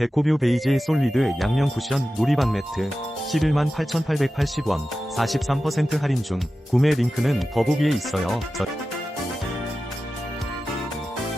데코뷰 베이지 솔리드 양면 쿠션 누리반 매트 11만 8,880원 43% 할인 중 구매 링크는 더보기에 있어요. 저-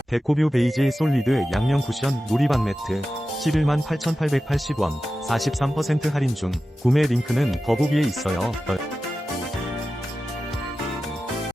데코뷰 베이지 솔리드 양면 쿠션 누리반 매트 11만 8,880원 43% 할인 중 구매 링크는 더보기에 있어요.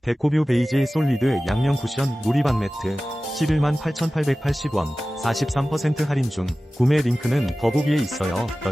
저- 데코뷰 베이지 솔리드 양면 쿠션 누리반 매트 11만 8,880원 43% 할인 중 구매 링크는 더보기에 있어요. 저-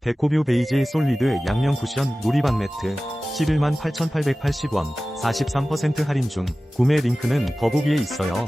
데코뷰 베이지 솔리드 양면 쿠션 누리반 매트 11만 8,880원 43% 할인 중 구매 링크는 더보기에 있어요.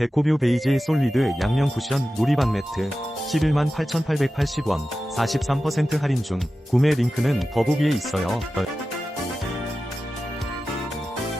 저- 데코뷰 베이지 솔리드 양면 쿠션 누리반 매트 11만 8,880원 43% 할인 중 구매 링크는 더보기에 있어요. 저-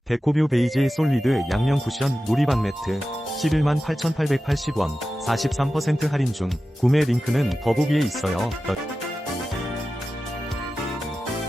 데코뷰 베이지 솔리드 양면 쿠션 누리반 매트 11만 8,880원 43% 할인 중 구매 링크는 더보기에 있어요. 저-